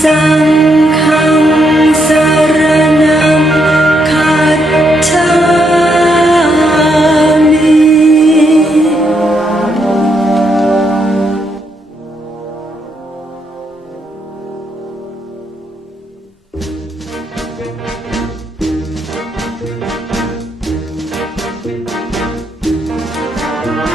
sun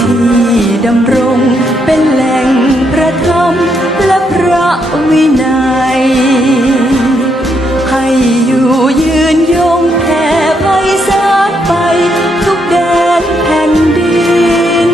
ที่ดำรงเป็นแหล่งพระธรรมและพระวินัย ให้อยู่ยืนยงแผ่ไพศาลไปทุกแดนแผ่นดิน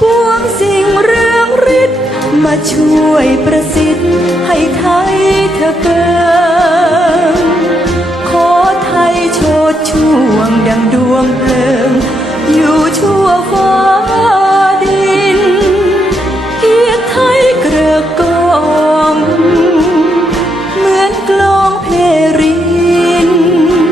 ปวงสิ่งเรื่องฤทธิ์มาช่วยประสิทธิ์ให้ไทยเธอเกิน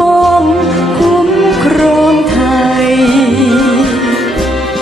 ป้อง คุ้มครองไทย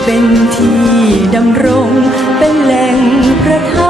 เป็นที่ดำรงเป็นแหล่งประทับ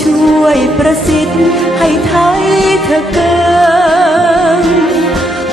ช่วยประสิทธิ์ ให้ไทยเธอเกิน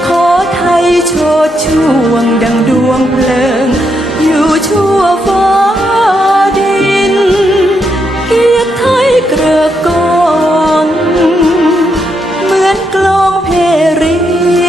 ขอไทยโชดช่วงดังดวงเพลิง อยู่ชั่วฟ้าดิน เกียรติไทยเกลือกองเหมือนกลองเพริ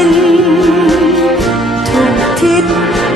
น ทุกทิศ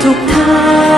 ทุกทาง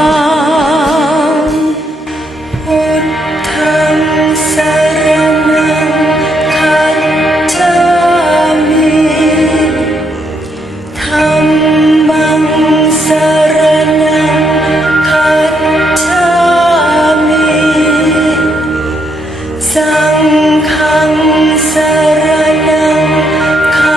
ธั